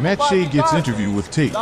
Matt Shea gets interviewed with Tate.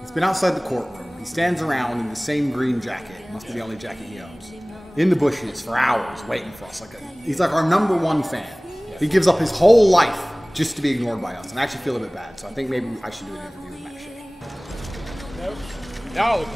He's been outside the courtroom. He stands around in the same green jacket, must be the only jacket he owns, in the bushes for hours waiting for us. Like a, he's like our number one fan. He gives up his whole life just to be ignored by us, and I actually feel a bit bad. So I think maybe I should do an interview with Matt Shea. No.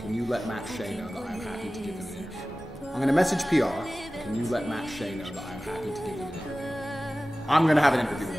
Can you let Matt Shea know that I'm happy to give him an interview? I'm going to message PR. Can you let Matt Shea know that I'm happy to give him an interview? I'm going to have an interview with Matt Shea.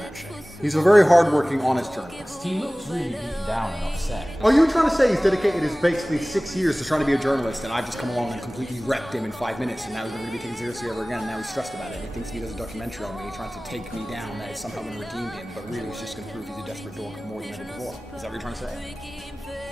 He's a very hardworking, honest journalist. He looks really beaten down and upset. Oh, you were trying to say he's dedicated his basically six years to trying to be a journalist, and I've just come along and completely wrecked him in five minutes, and now he's never going to be taken seriously ever again. And now he's stressed about it. He thinks if he does a documentary on me, he's trying to take me down, that is somehow going to redeem him, but really it's just going to prove he's a desperate dork more than ever before. Is that what you're trying to say?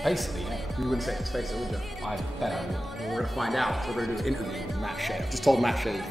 Basically, yeah. You wouldn't say it to his face, would you? I bet I would. Well, we're going to find out. So we're going to do an interview with Matt Shea. Just told Matt Shea